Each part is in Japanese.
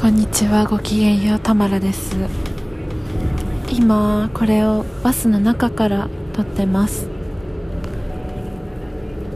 こんにちはごきげんようたまらです。今これをバスの中から撮ってます。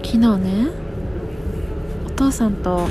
昨日ねお父さんと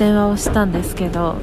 電話をしたんですけど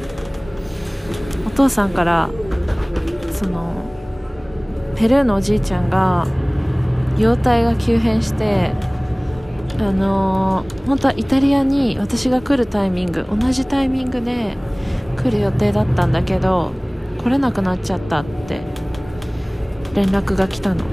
お父さんからそのペルーのおじいちゃんが容体が急変してあのー、本当はイタリアに私が来るタイミング同じタイミングで来る予定だったんだけど来れなくなっちゃったって連絡が来たの。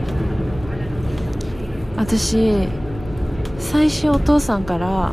私最初お父さんから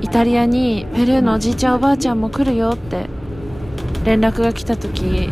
イタリアにペルーのおじいちゃんおばあちゃんも来るよって連絡が来た時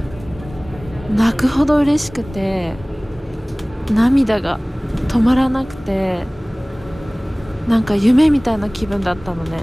泣くほど嬉しくて涙が止まらなくてなんか夢みたいな気分だったのね。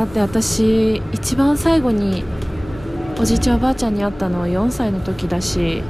だって私一番最後におじいちゃんおばあちゃんに会ったのは4歳の時だし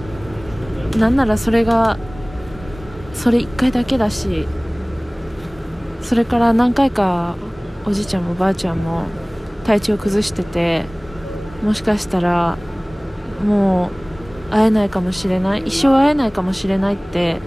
なんならそれがそれ1回だけだしそれから何回かおじいちゃんもおばあちゃんも体調崩しててもしかしたらもう会えないかもしれない一生会えないかもしれないって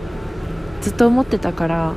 ずっと思ってたから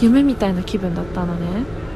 夢みたいな気分だったのね。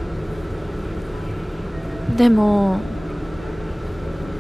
でも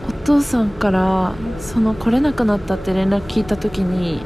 お父さんからその来れなくなったって連絡聞いた時に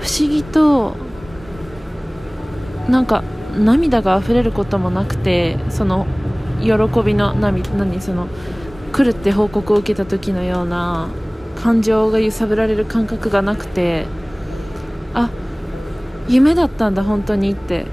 不思議となんか涙が溢れることもなくてその喜びの涙何その来るって報告を受けた時のような感情が揺さぶられる感覚がなくてあ夢だったんだ本当にって。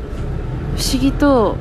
不思議と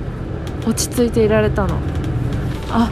落ち着いていられたの。あ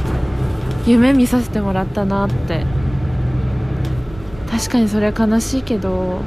夢見させてもらったなって。確かにそれは悲しいけど。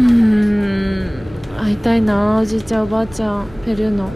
うん。会いたいなおじいちゃんおばあちゃんペルーの。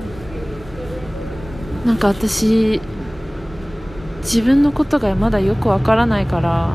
なんか私自分のことがまだよくわからないから。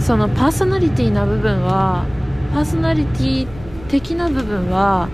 そのパーソナリティな部分はパーソナリティ的な部分は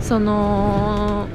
その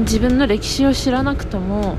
自分の歴史を知らなくとも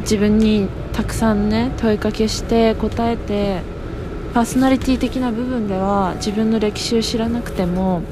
自分にたくさんね問いかけして答えてパーソナリティ的な部分では自分の歴史を知らなくても、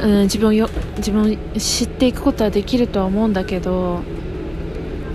うん、自分をよ自分を知っていくことはできるとは思うんだけど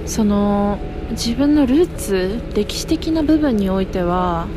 その自分のルーツ歴史的な部分においては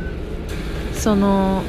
その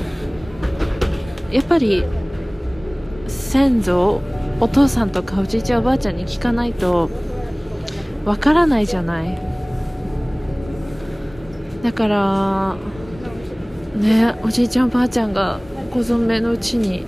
やっぱり先祖お父さんとかおじいちゃんおばあちゃんに聞かないとわからないじゃない。だからねおじいちゃんおばあちゃんがご存命のうちに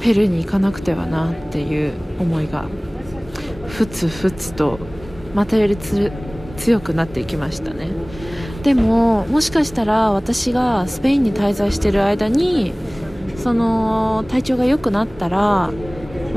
ペルーに行かなくてはなっていう思いがふつふつとまたより強くなっていきましたね。でももしかしたら私がスペインに滞在してる間にその体調が良くなったら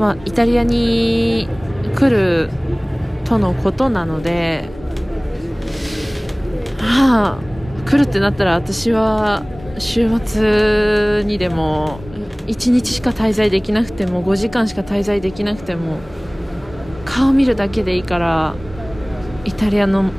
まあ、イタリアに来るとのことなので、はあ、来るってなったら私は週末にでも1日しか滞在できなくても5時間しか滞在できなくても顔見るだけでいいからイタリアの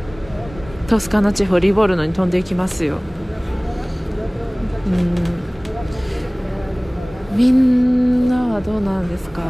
トスカナ地方リボルノに飛んでいきますよ。うん。みんはどうなんですか？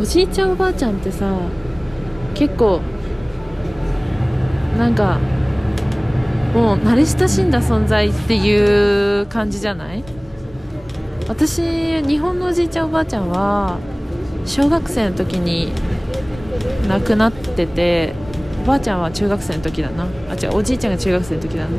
おじいちゃんおばあちゃんってさ結構なんかもう慣れ親しんだ存在っていう感じじゃない？私日本のおじいちゃんおばあちゃんは小学生の時に亡くなってておばあちゃんは中学生の時だな。あ違うおじいちゃんが中学生の時だな。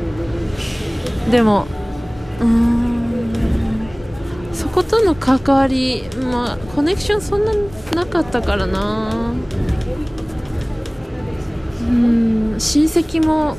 でもうーんことの関わり、まあ、コネクションそんななかったからな。うん親戚も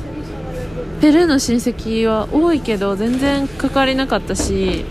ペルーの親戚は多いけど全然関わりなかったし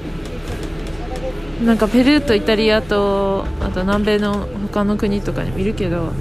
なんかペルーとイタリアとあと南米の他の国とかにもいるけど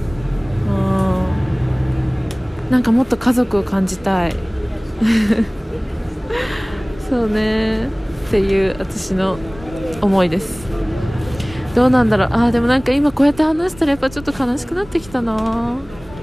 なんかもっと家族を感じたい。そうね。っていう私の思いです。どうなんだろう。あでもなんか今こうやって話したらやっぱちょっと悲しくなってきたな。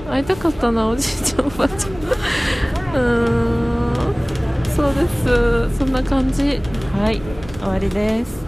会いたかったなおじいちゃんおばあちゃん。うーん。そうです。そんな感じ。はい。終わりです。